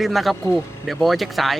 รีบๆนะครับครู เดี๋ยวโบอยเช็คสาย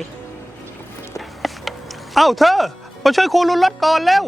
เอ้าเธอ มาช่วยครูรุนรถก่อนเร็ว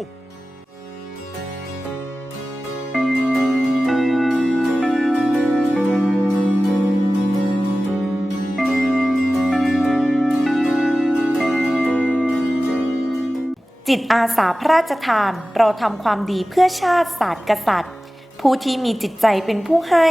จิตอาสาพระราชทาน เราทำความดีเพื่อชาติศาสตร์กษัตริย์ ผู้ที่มีจิตใจเป็นผู้ให้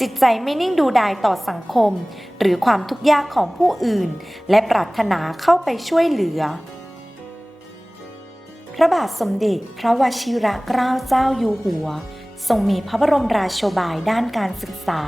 จิตใจไม่นิ่งดูดายต่อสังคม หรือความทุกข์ยากของผู้อื่น และปรารถนาเข้าไปช่วยเหลือ พระบาทสมเด็จพระวชิระเกล้าเจ้าอยู่หัว ทรงมีพระบรมราโชบายด้านการศึกษา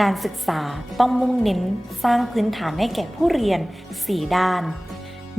การศึกษาต้องมุ่งเน้นสร้างพื้นฐานให้แก่ผู้เรียน 4 ด้าน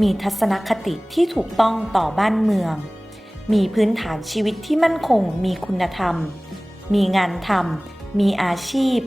มีทัศนคติที่ถูกต้องต่อบ้านเมือง มีพื้นฐานชีวิตที่มั่นคง มีคุณธรรม มีงานทำ มีอาชีพ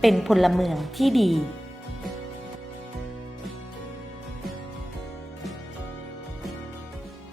เป็นพลเมืองที่ดี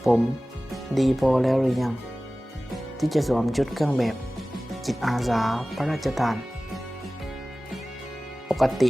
ผมดีพอแล้วหรือยัง ที่จะสวมชุดเครื่องแบบจิตอาสาพระราชทาน ปกติ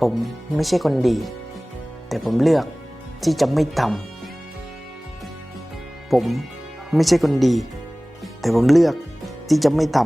ผมไม่ใช่คนดี แต่ผมเลือกที่จะไม่ทำผม ไม่ใช่คนดี แต่ผมเลือกที่จะไม่ท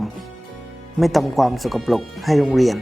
ำไม่ทำความสกปรกให้โรงเรียน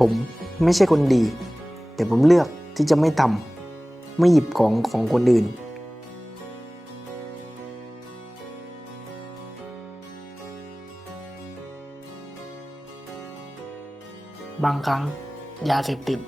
ผมไม่ใช่คนดี แต่ผมเลือกที่จะไม่ทำไม่หยิบของของคนอื่น บางครั้งยาเสพติด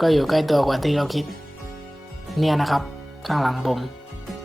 ก็อยู่ใกล้ตัวกว่าที่เราคิด เนี่ยนะครับ ข้างหลังผม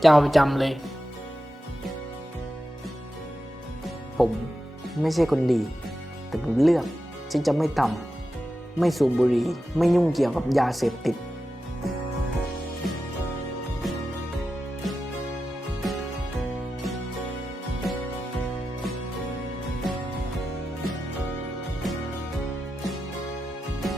เจ้าประจำเลย ผมไม่ใช่คนดี แต่ผมเลือกที่จะไม่ทำไม่สูบบุหรี่ไม่ยุ่งเกี่ยวกับยาเสพติด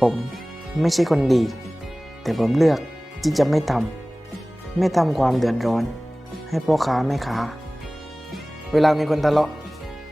ผมไม่ใช่คนดี แต่ผมเลือกที่จะไม่ทำ ไม่ทำความเดือดร้อน ให้พ่อค้าแม่ค้า เวลามีคนทะเลาะ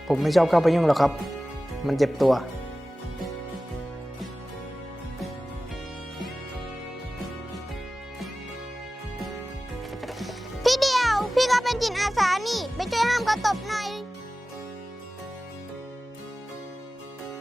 ผมไม่ชอบเข้าไปยุ่งหรอกครับ มันเจ็บตัวพี่เดียว พี่ก็เป็นจิตอาสานี่ ไปช่วยห้ามกระตบหน่อย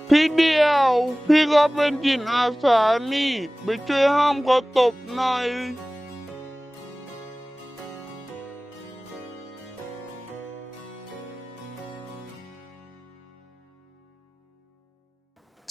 พี่เดียว พี่ก็เป็นจิตอาสานี่ ไปช่วยห้ามเขาตบหน่อย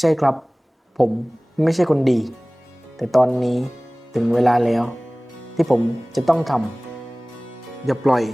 ใช่ครับ ผมไม่ใช่คนดี แต่ตอนนี้ถึงเวลาแล้ว ที่ผมจะต้องทำอย่าปล่อย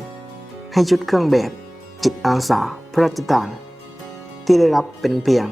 ให้ชุดเครื่องแบบจิตอาสาพระราชทาน ที่ได้รับเป็นเพียง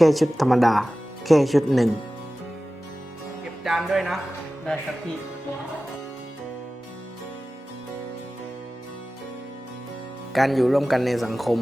แค่ชุดธรรมดา แค่ชุดหนึ่ง เก็บจานด้วยนะ ได้ครับพี่ การอยู่ร่วมกันในสังคม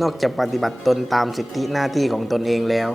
นอกจากปฏิบัติตนตามสิทธิหน้าที่ของตนเองแล้ว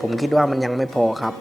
ผมคิดว่ามันยังไม่พอครับ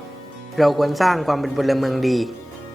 เราควรสร้างความเป็นพลเมืองดี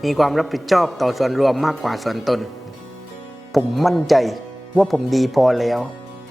มีความรับผิดชอบต่อส่วนรวมมากกว่าส่วนตน ผมมั่นใจว่าผมดีพอแล้ว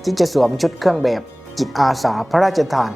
ที่จะสวมชุดเครื่องแบบจิตอาสาพระราชทาน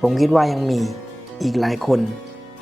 ผมคิดว่ายังมีอีกหลายคน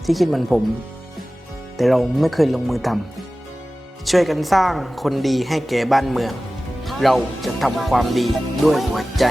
ที่คิดเหมือนผม แต่เราไม่เคยลงมือทำช่วยกันสร้างคนดีให้แก่บ้านเมือง เราจะทำความดีด้วยหัวใจ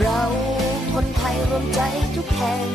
เราคนไทยรวมใจทุกแห่ง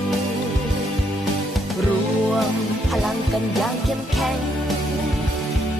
รวมพลังกันอย่างเข้มแข็ง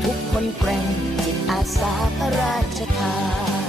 ทุกคนแกร่งจิตอาสาพระราชทาน